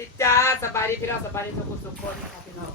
ดีจ้าสบายดีพี่น้องสบายดีทุกคนทุกคนครับพี่น้อง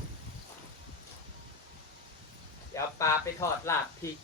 เดี๋ยวปลาไปทอดลาบพริก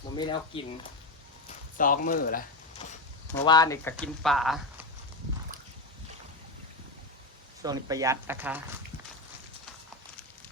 ผมไม่ได้เอากินสองมือละเมื่อวานนี่ก็กินปลาช่วงนี้ประหยัดนะคะ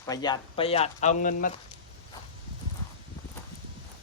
ประหยัดประหยัดเอาเงินมา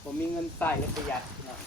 ผมมีเงินใส่เลยประหยัดน้อง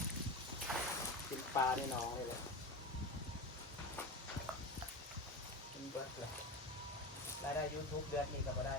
กินปลาได้น้องเลยเลยกินเบิร์ดเลยรายได้ยูทูบเดือนนี้ก็บ่ได้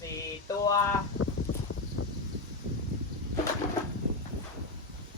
สี่ตัว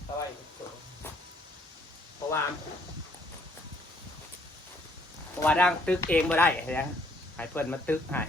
เท่าไหร่เพราะว่าเพราะว่าดังตึกเองไม่ได้นะให้เพื่อนมาตึกให้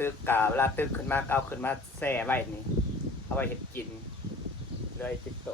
ตึกกาเวลาตึกขึ้นมาเอาขึ้นมาแส่ไว้นี่เอาไว้เห็ดกินเหลืออีกสิบโต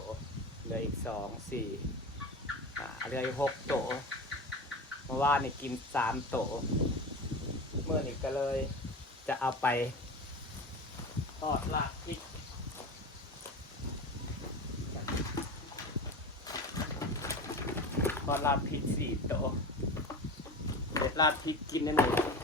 เหลืออีกสองสี่อ่าเหลืออีกหกโตเมื่อวานนี่กินสามโตเมื่อนี้ก็เลยจะเอาไปทอดลาบพริกทอดลาบพริกสี่โตเด็ดลาบพริกกินนั่นเอง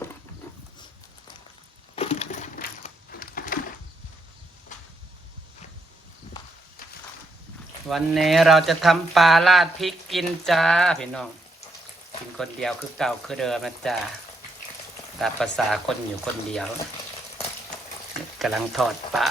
วันนี้เราจะทำปลาลาดพริกกินจ้าพี่น้อง กินคนเดียวคือเก่าคือเดิมนะจ้าตามภาษาคนอยู่คนเดียวกำลังทอดปลา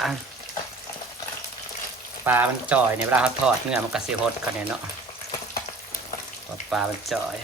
ปลา มันจ่อยในเวลาเขาทอดเนื้อมันกระสิหดเขาเนี่ยเนาะปลาปลา มันจ่อย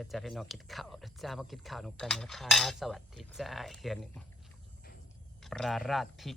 ด้จ้าพี่น้องกินข้าวเด้จ้ามากินข้าวนุกันนะคะ สวัสดีจ้าเฮียหนึ่งปลาราดพริก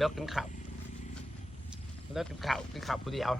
เลิกกินข้าวเลิกกินข้าวกินข้าวผู้เดียว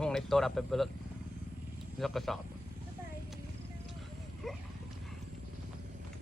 ห้องในโต๊ะเราไปเลิกเลิกกระสอบ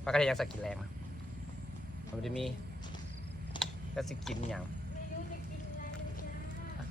ปากระเทียมสักกินแรงอะมันจะมีแล้วสิกินอย่าง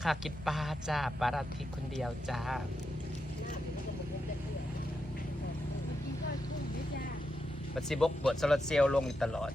ข้ากินปลาจ้าปลาราดพริคนเดียวจ้าบัดซิบกบิดโซลาเซลลงอยู่ตลอด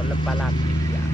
ไปกินโดนแล้วปลาลาดพริกอย่าง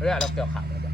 เรื่องเราเกี่ยวข่าวแล้วจ้ะ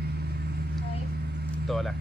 ตัวละ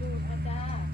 ดูดอาจารย์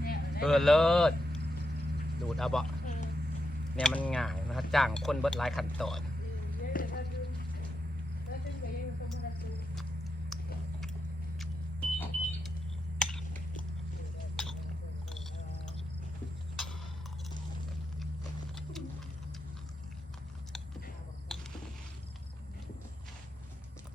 เนี่ยเออเลิศดูดเอาเบาะเออ เนี่ยมันง่ายนะครับจ้างคนเบิดหลายขั้นตอน เดี๋ยวเดี๋ยวถ้าดึงถ้าดึงไปยังต้องมาดู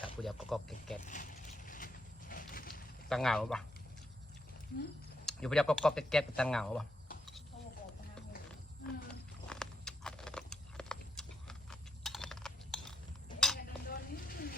ครับผู้ เดียวก็ก็แก๊กๆตังเหงาปะอยู่ผู้เดียวก็ก็แก๊กๆตังเหงาปะ เขาบอกออกมาหาหมูอืมเอ๊ะกันโดนๆนิดนึง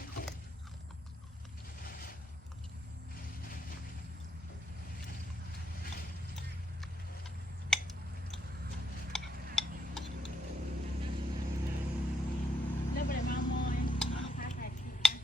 เริ่มไปเลยมามอยค้าขายขีดนะ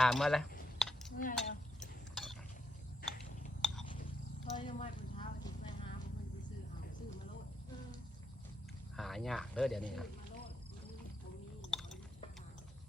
ลาเมื่อไรเมื่อแล้วพอยังไม่ถึงเท้าถึงไปหาบางคนไปซื้อหาซื้อมาโลดหายากเด้อเดี๋ยวนี้นะ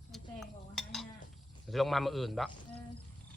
ไม่แตงบอกว่าหายากจะลงมามืออื่นปะเออ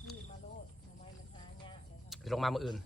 ซื้อมาโลดทำไมมันหายากเลยครับจะลงมามืออื่น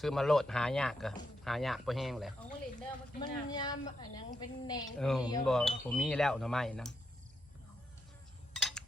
ซื้อมาโหลดหายากก็หายากพอแห้งเลยเอาวลินเดอร์มากินมันยำอันยังเป็นแหนงเออผมบอกผมมีแล้วหน่อไม้นะ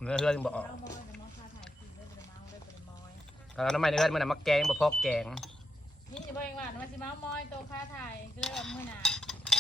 เนื้อเฮือนบอกเอามอยเดี๋ยวมาพาถ่ายคลิปเลยเดี๋ยวมาเอาเลยเดี๋ยวมอยเอาหน่อไม้เนื้อเฮือนมันนะมาแกงบ่พอแกงนี่จะบอกเองว่ามาสิมามอยโตค่าถ่ายก็เลยว่ามื้อหนา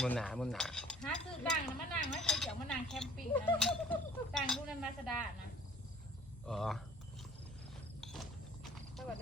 มันหนามันหนาหาซื้อตั้งนะมานั่งไม่เคยเจียวมานั่งแคมปิ้งนะตั้งดูในมาสด้านะอ๋อ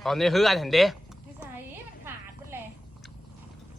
ตอนนี้เฮือนเห็นเด้ นิสัยมันขาดไปเลย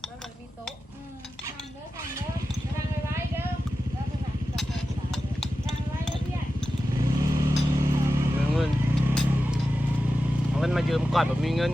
แล้วมันมีโต๊ะอืมทางเด้อทางเด้อทางไว้ไว้เด้อแล้วขนาดจับไปสายเลยทางไว้เด้อเพี่อน เงินเอาเงินมายืม ก่อนแบบมีเงิน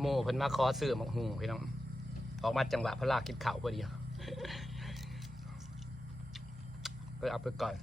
โม่เพิ่นมาขอซื้อมักหุงพี่น้อง ออกมาจังหวะพระลากกินข้าวพอดี ก็เอาไปก่อน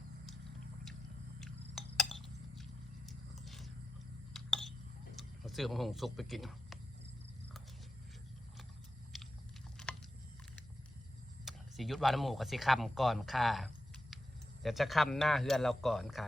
เอาซื้อหมักหุงสุกไปกินสิยุดวานหมูกับสิคำก่อนค่ะ เดี๋ยวจะคำหน้าเฮือนเราก่อนค่ะ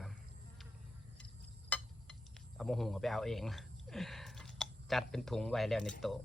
เอาหมูหุงไปเอาเอง จัดเป็นถุงไว้แล้วในโต๊ะ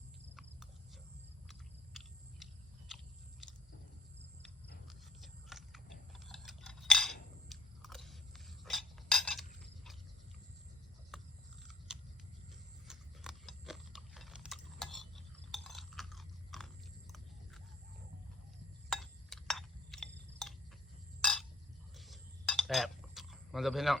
มันจะเป็นน้อง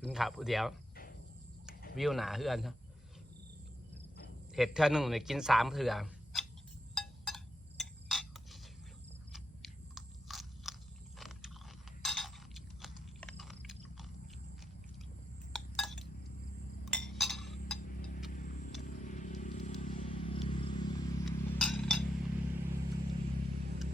กินข้าวผู้เดียว วิวหนาเฮือนเห็ดเท่านึงเลยกินสามเถื่อ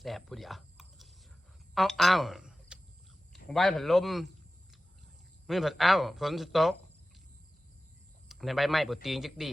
แสบผู้เดียวเอาเอาไว้ผัดลมมือผัดเอ้าฝนสต๊อกในใบไม้ปวดตีนจิกดี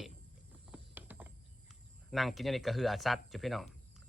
นั่งกินอยู่ในกระเหือซัดจุพี่น้อง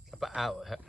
แล้วก็เอาครับ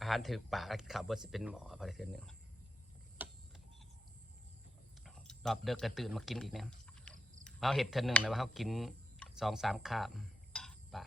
อาหารถือปากข่าวบดสิเป็นหมอพอได้เทื่อหนึงรอบเด็กกระตื่นมากินอีกเนี่ยเราเห็ดเทื่อหนึงเลยว่าเขากินสองสามคาบป่า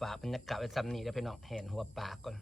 ฝากบรรยากาศไว้ซ้ำนี้แล้วพี่น้องเห็นหัวปากก่อน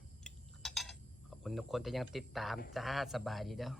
ขอบคุณทุกคนที่ยังติดตามจ้าสบายดีเด้อ